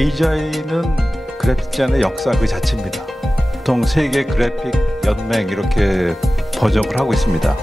AGI는 그래픽 디자인의 역사 그 자체입니다. 보통 세계 그래픽 연맹 이렇게 번역을 하고 있습니다.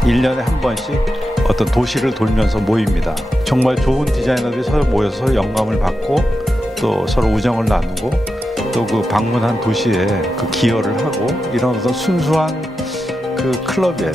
1년에 한 번씩 어떤 도시를 돌면서 모입니다. 정말 좋은 디자이너들이 서로 모여서 영감을 받고 또 서로 우정을 나누고 또 그 방문한 도시에 그 기여를 하고 이런 어떤 순수한 그 클럽이에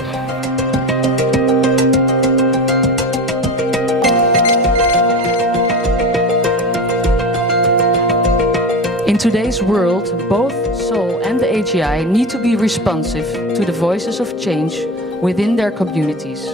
In today's world, both Seoul and the AGI need to be responsive to the voices of change within their communities.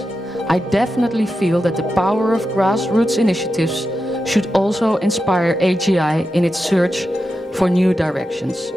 I definitely feel that the power of grassroots initiatives should also inspire AGI in its search for new directions.